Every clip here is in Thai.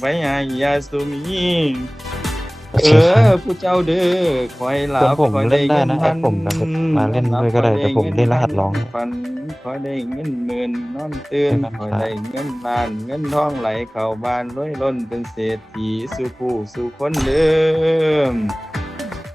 ไปหายาสุมีเออผู้เจ้าเด้อคอยหลับส่วนผมคอยเล่นได้นะงิพัแอดผมนะครับมาเล่นด้วยก็ได้แต่ผมเล่นรหัสร้องพันคอยได้เงินหมื่นนอนตื่นไม่คอยครับได้เงินล้านเงินทองไหลเข้าบ้านร้อยล้นเป็นเศรษฐีสู่ผู้สู่คนเดิม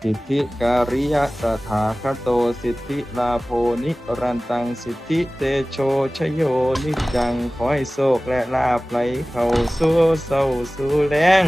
สิทธิการิยตถาคโตสิทธิลาโพนิรันตังสิทธิเตโชชโยนิจัง ขอให้โศกและลาภไหลเข้าสู่เศร้าสู่แรง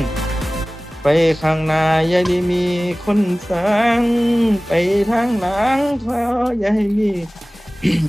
ไปข้างหน้าอย่าได้มีคนสังไปทางหลังขออย่าให้มี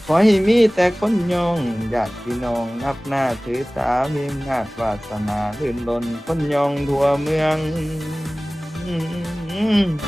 ขอให้มีแต่คนยองญาติพี่น้องนับหน้าถือตามีนาจวาสนาลื่นลนคนยองทั่วเมือง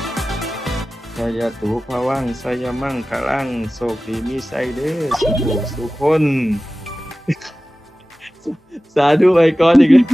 ส ยตูภวังสยมั่งขลังโศกดีมีไซเด้อสุขสุคน สาธุไว้ก่อนอีกเลย